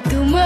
বিশ্বের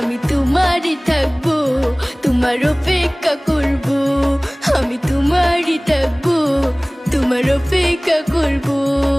mami, tú.